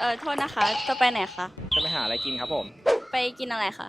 เออโทษนะคะ จะไปไหนคะ จะไปหาอะไรกินครับผม ไปกินอะไรคะ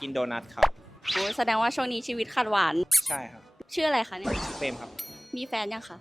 กินโดนัทครับ โอ้แสดงว่าช่วงนี้ชีวิตขาดหวาน ใช่ครับชื่ออะไรคะเนี่ย เฟรมครับ มีแฟนยังคะ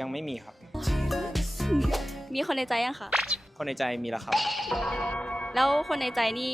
ยังไม่มีครับ มีคนในใจยังคะ คนในใจมีแล้วครับ แล้วคนในใจนี่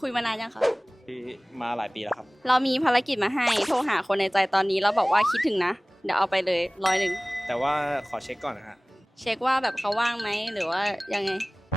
คุยมานานยังคะ ที่มาหลายปีแล้วครับ เรามีภารกิจมาให้ โทรหาคนในใจตอนนี้แล้วบอกว่าคิดถึงนะ เดี๋ยวเอาไปเลยร้อยหนึ่ง แต่ว่าขอเช็คก่อนนะฮะ เช็คว่าแบบเขาว่างไหมหรือว่ายังไง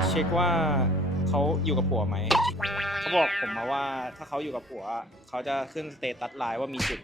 เช็คว่าเขาอยู่กับผัวไหมเขาบอกผมมาว่าถ้าเขาอยู่กับผัวเขาจะขึ้นสเตตัสไลน์ว่ามีจุด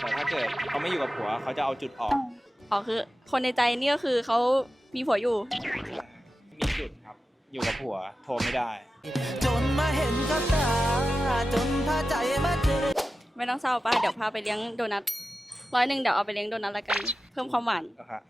แต่ถ้าเกิดเขาไม่อยู่กับผัวเขาจะเอาจุดออก อ๋อคือ คนในใจนี่ก็คือเขามีผัวอยู่ มีจุดครับ อยู่กับผัวโทรไม่ได้ จนมาเห็นกับตาจนพาใจมาเจอไม่ต้องเศร้าป้าเดี๋ยวพาไปเลี้ยงโดนัทร้อยหนึ่งเดี๋ยวเอาไปเลี้ยงโดนัทละกัน เพิ่มความหวานนะฮะ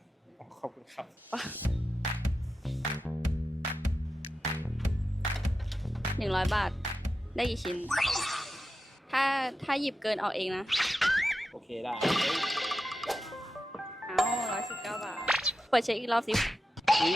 ขอบคุณครับ นึ่งร้อยบาท ได้กี่ชิ้น ถ้าถ้าหยิบเกินเอาเองนะ โอเคได้เอาร้อยสิบเก้าบาท เปิดเช็คอีกรอบสิ อุ๊ย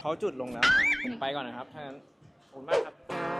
เขาจุดลงแล้วไปก่อนนะครับถ้างั้นขอบคุณมากครับ